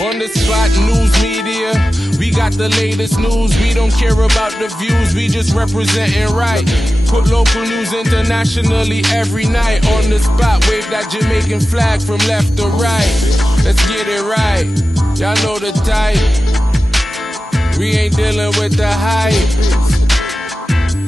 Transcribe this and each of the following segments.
On the spot news media, we got the latest news. We don't care about the views, we just representing right. Put local news internationally every night. On the spot, wave that Jamaican flag from left to right. Let's get it right. Y'all know the type. We ain't dealing with the hype.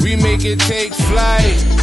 We make it take flight.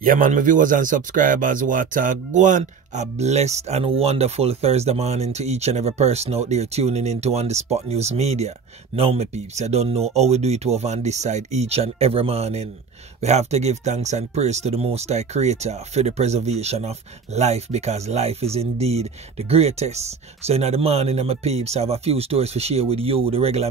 Yeah, man, my viewers and subscribers, what uh, go a blessed and wonderful Thursday morning to each and every person out there tuning into On The Spot News Media. Now, my peeps, I don't know how we do it over on this side each and every morning. We have to give thanks and praise to the Most High Creator for the preservation of life because life is indeed the greatest. So, in the morning, my peeps, I have a few stories to share with you, the regular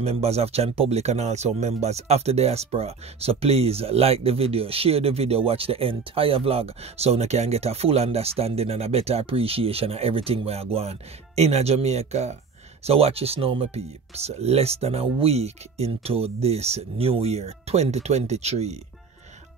members of John Public and also members of the diaspora. So, please like the video, share the video, watch the entire vlog so you can get a full understanding and a better appreciation of everything we are going in Jamaica. So watch this now, my peeps. Less than a week into this new year, 2023,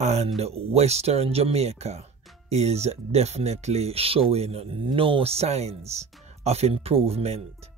and Western Jamaica is definitely showing no signs of improvement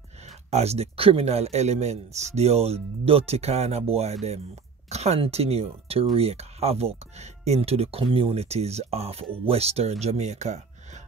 as the criminal elements, the old dirty kind of boy them, continue to wreak havoc into the communities of Western Jamaica.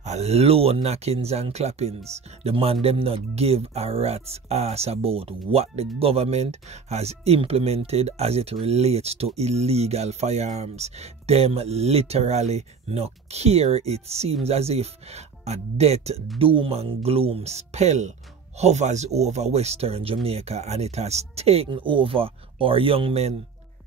A low knockings and clappings. The man them not give a rat's ass about what the government has implemented as it relates to illegal firearms. Them literally not care. It seems as if a death, doom and gloom spell hovers over Western Jamaica and it has taken over our young men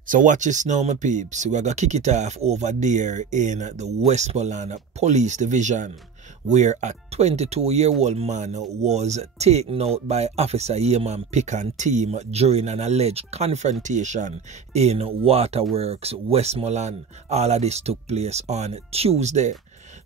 so watch this now, my peeps. We're to kick it off over there in the Westmoreland Police Division, where a 22-year-old man was taken out by Officer Yeman Pican team during an alleged confrontation in Waterworks, Westmoreland. All of this took place on Tuesday.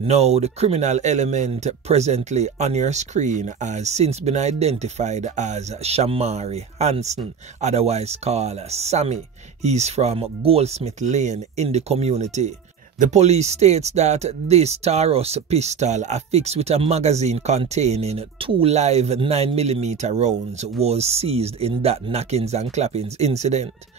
Now, the criminal element presently on your screen has since been identified as Shamari Hanson, otherwise called Sammy. He's from Goldsmith Lane in the community. The police states that this Taurus pistol affixed with a magazine containing two live 9mm rounds was seized in that knockings and clappings incident.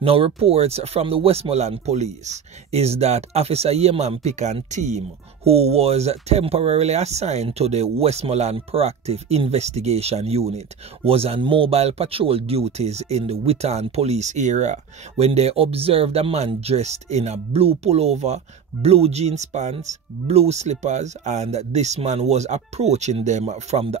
Now reports from the Westmoreland police is that Officer Yeman Pican team who was temporarily assigned to the Westmoreland Proactive Investigation Unit was on mobile patrol duties in the Whitton police area when they observed a man dressed in a blue pullover blue jeans pants, blue slippers, and this man was approaching them from the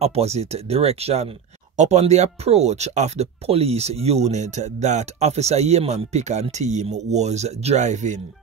opposite direction. Upon the approach of the police unit that Officer Yeman Pican team was driving,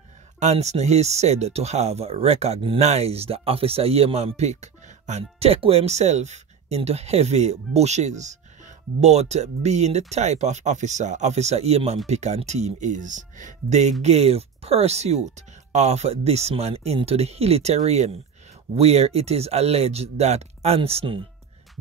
Anson is said to have recognized Officer Yeman Pick and take himself into heavy bushes. But being the type of officer Officer Yeman Pican team is, they gave pursuit of this man into the hilly terrain where it is alleged that Anson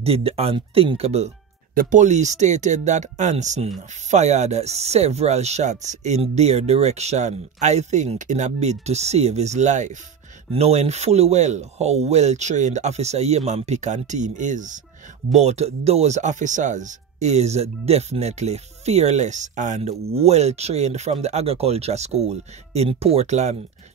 did unthinkable. The police stated that Anson fired several shots in their direction, I think in a bid to save his life, knowing fully well how well trained Officer Yeman Pican team is. But those officers is definitely fearless and well trained from the agriculture school in Portland.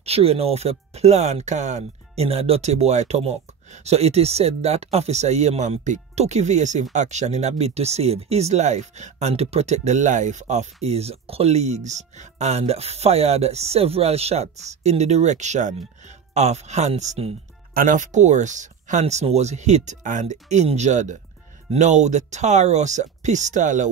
Train off a plant can in a dirty boy tomok. So it is said that Officer Yeman Pick took evasive action in a bid to save his life and to protect the life of his colleagues and fired several shots in the direction of Hanson. And of course, Hanson was hit and injured. Now, the Taurus pistol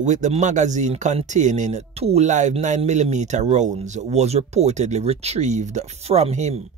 with the magazine containing two live 9mm rounds was reportedly retrieved from him.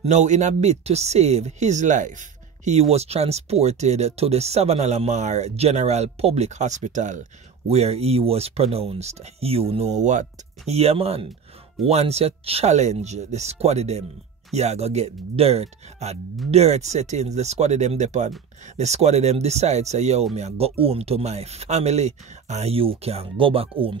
Now, in a bid to save his life, he was transported to the Savanna-la-Mar General Public Hospital where he was pronounced, you know what? Yeah, man. Once you challenge the squad them, yeah, go get dirt. A dirt settings, the squad of them depend. The squad of them decide, say, yo, me I go home to my family and you can go back home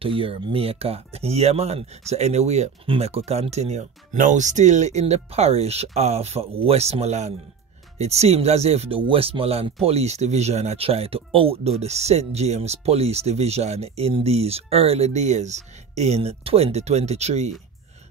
to your maker. yeah, man. So anyway, make we continue. Now, still in the parish of Westmoreland, It seems as if the Westmoreland Police Division are trying to outdo the St. James Police Division in these early days in 2023.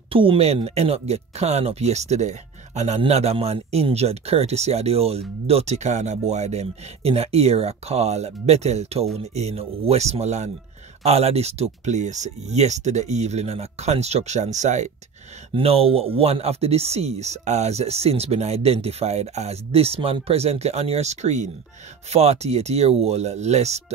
Two men end up get caught up yesterday and another man injured courtesy of the old dirty corner boy them in a area called Betheltown in Westmoreland. All of this took place yesterday evening on a construction site. Now, one of the deceased has since been identified as this man presently on your screen, 48 year old Lespt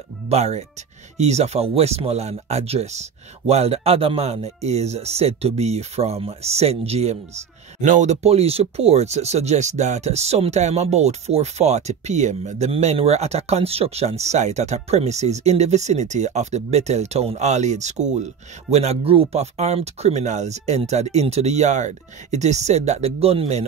Barrett. He's of a Westmoreland address, while the other man is said to be from St. James. Now, the police reports suggest that sometime about 4:40 p.m., the men were at a construction site at a premises in the vicinity of the Betheltown All Age School when a group of armed criminals entered into the yard. It is said that the gunmen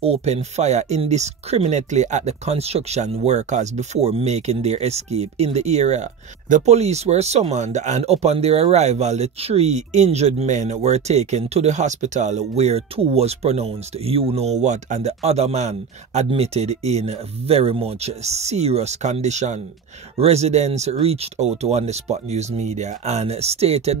opened fire indiscriminately at the construction workers before making their escape in the area. The police were summoned, and upon their arrival, the three injured men were taken to the hospital where two was pronounced you know what, and the other man admitted in very much serious condition. Residents reached out to On the Spot News Media and stated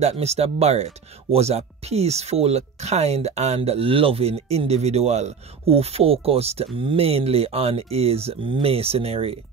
that Mr. Barrett was a peaceful, kind, and loving individual who focused mainly on his masonry.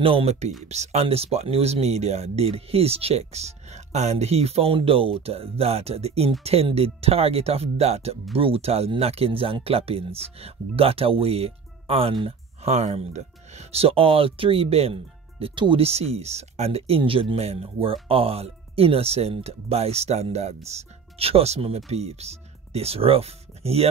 Now, my peeps, On the Spot News Media did his checks and he found out that the intended target of that brutal knockings and clappings got away unharmed. So all three men, the two deceased and the injured men, were all innocent bystanders. Trust me, my peeps, this rough. Yeah,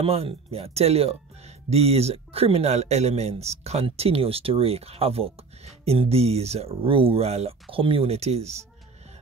man, may I tell you, these criminal elements continues to wreak havoc in these rural communities.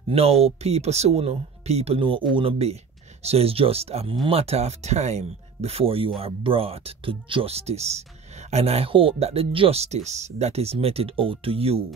Now people soon people know who be. So it's just a matter of time before you are brought to justice. And I hope that the justice that is meted out to you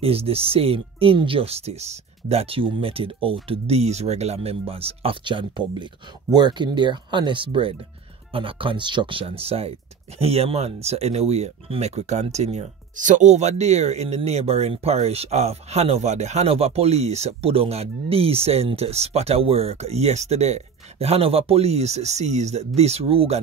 is the same injustice that you meted out to these regular members of John Public working their honest bread on a construction site. yeah man, so anyway, make we continue. So over there in the neighboring parish of Hanover, the Hanover police put on a decent spot of work yesterday. The Hanover police seized this Ruger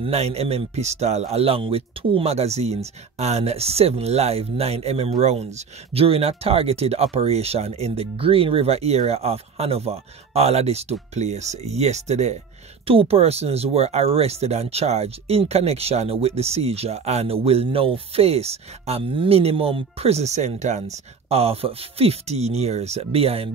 9mm pistol along with two magazines and seven live 9mm rounds during a targeted operation in the Green River area of Hanover. All of this took place yesterday. Two persons were arrested and charged in connection with the seizure and will now face a minimum prison sentence of 15 years behind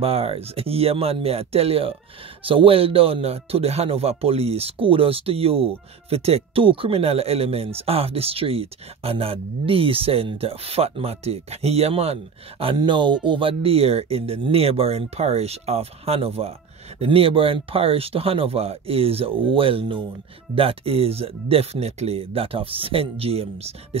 bars. yeah, man, may I tell you. So well done to the Hanover police. Kudos to you for take two criminal elements off the street and a decent fatmatic. yeah, man. And now over there in the neighboring parish of Hanover. The neighboring parish to Hanover is well known. That is definitely that of St. James. The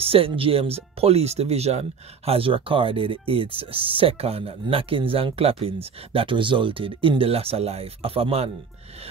St. James Police Division has recorded its second knockings and clappings that resulted in the loss of life of a man.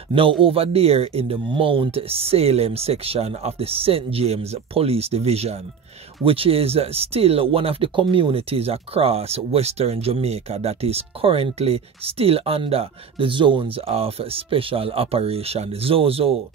Now, over there in the Mount Salem section of the St. James Police Division, which is uh, still one of the communities across Western Jamaica that is currently still under the zones of special operation, ZOSO.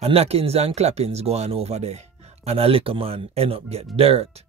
And knockings and clappings going over there. And a liquor man end up get dirt.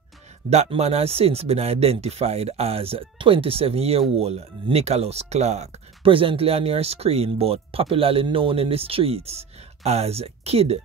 That man has since been identified as 27 year old Nicholas Clarke, presently on your screen but popularly known in the streets as Kid.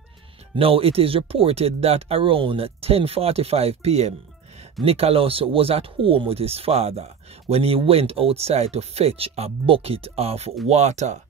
Now it is reported that around 10:45 p.m. Nicholas was at home with his father when he went outside to fetch a bucket of water.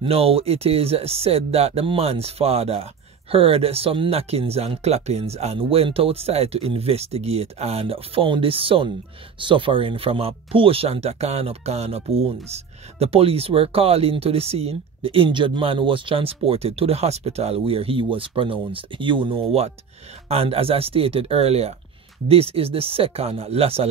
Now it is said that the man's father heard some knockings and clappings and went outside to investigate and found his son suffering from a portion to can up can up wounds. The police were called into the scene. The injured man was transported to the hospital where he was pronounced you know what. And as I stated earlier, this is the second loss of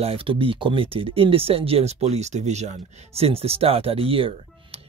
life to be committed in the St. James Police Division since the start of the year.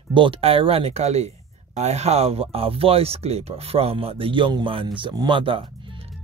But ironically, I have a voice clip from the young man's mother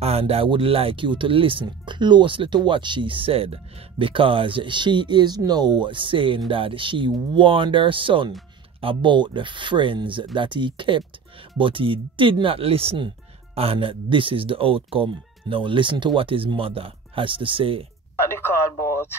And I would like you to listen closely to what she said because she is now saying that she warned her son about the friends that he kept, but he did not listen. And this is the outcome. Now, listen to what his mother has to say. What they call about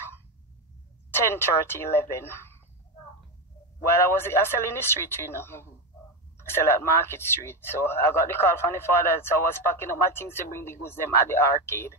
10 30, 11. While I was I sell in the street, you know. Mm-hmm. Sell at Market Street. So I got the call from the father, so I was packing up my things to bring the goods them at the arcade.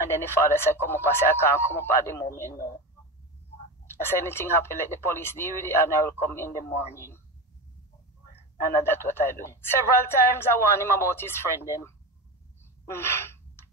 And then the father said, Come up. I said, I can't come up at the moment, no. I said, anything happen, let the police deal with it and I will come in the morning. And that's what I do. Several times I warn him about his friend them.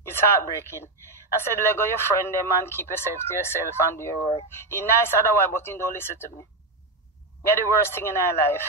It's heartbreaking. I said, let go your friend them and keep yourself to yourself and do your work. He nice otherwise, but he don't listen to me. You're the worst thing in our life.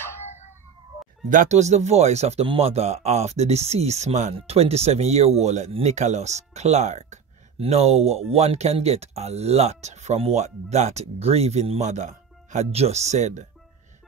That was the voice of the mother of the deceased man, 27 year old Nicholas Clarke. Now, one can get a lot from what that grieving mother had just said.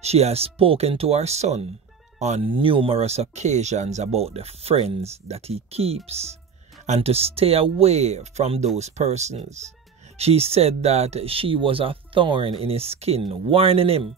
She has spoken to her son on numerous occasions about the friends that he keeps and to stay away from those persons. She said that she was a thorn in his skin, warning him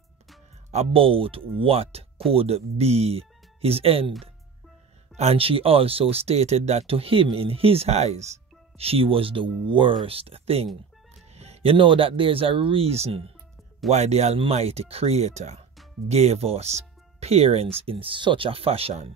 about what could be his end. And she also stated that to him, in his eyes, she was the worst thing. You know that there's a reason why the Almighty Creator gave us parents in such a fashion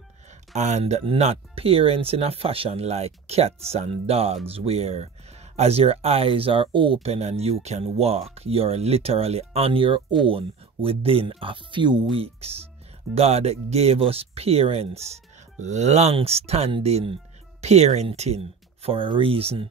and not parents in a fashion like cats and dogs where as your eyes are open and you can walk, you're literally on your own within a few weeks. God gave us parents, long standing parenting for a reason.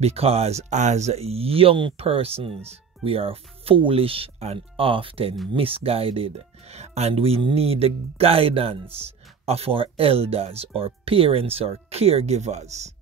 Because as young persons, we are foolish and often misguided. And we need the guidance of our elders or parents or caregivers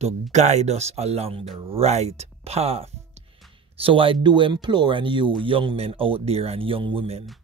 to guide us along the right path. So I do implore on you, young men out there and young women,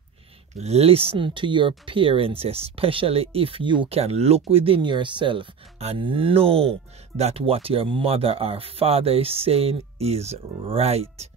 listen to your parents, especially if you can look within yourself and know that what your mother or father is saying is right.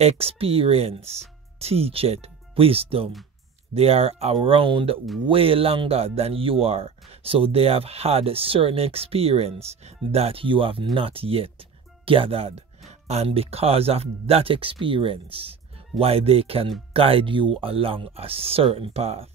Experience, teach it, wisdom. They are around way longer than you are. So they have had certain experience that you have not yet gathered. And because of that experience, why they can guide you along a certain path.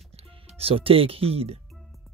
So take heed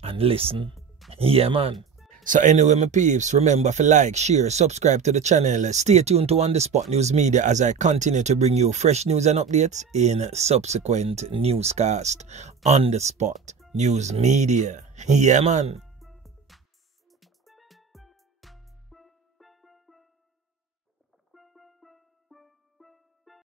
and listen. Yeah, man. So anyway, my peeps, remember to like, share, subscribe to the channel. Stay tuned to On The Spot News Media as I continue to bring you fresh news and updates in subsequent newscast. On The Spot News Media. Yeah, man.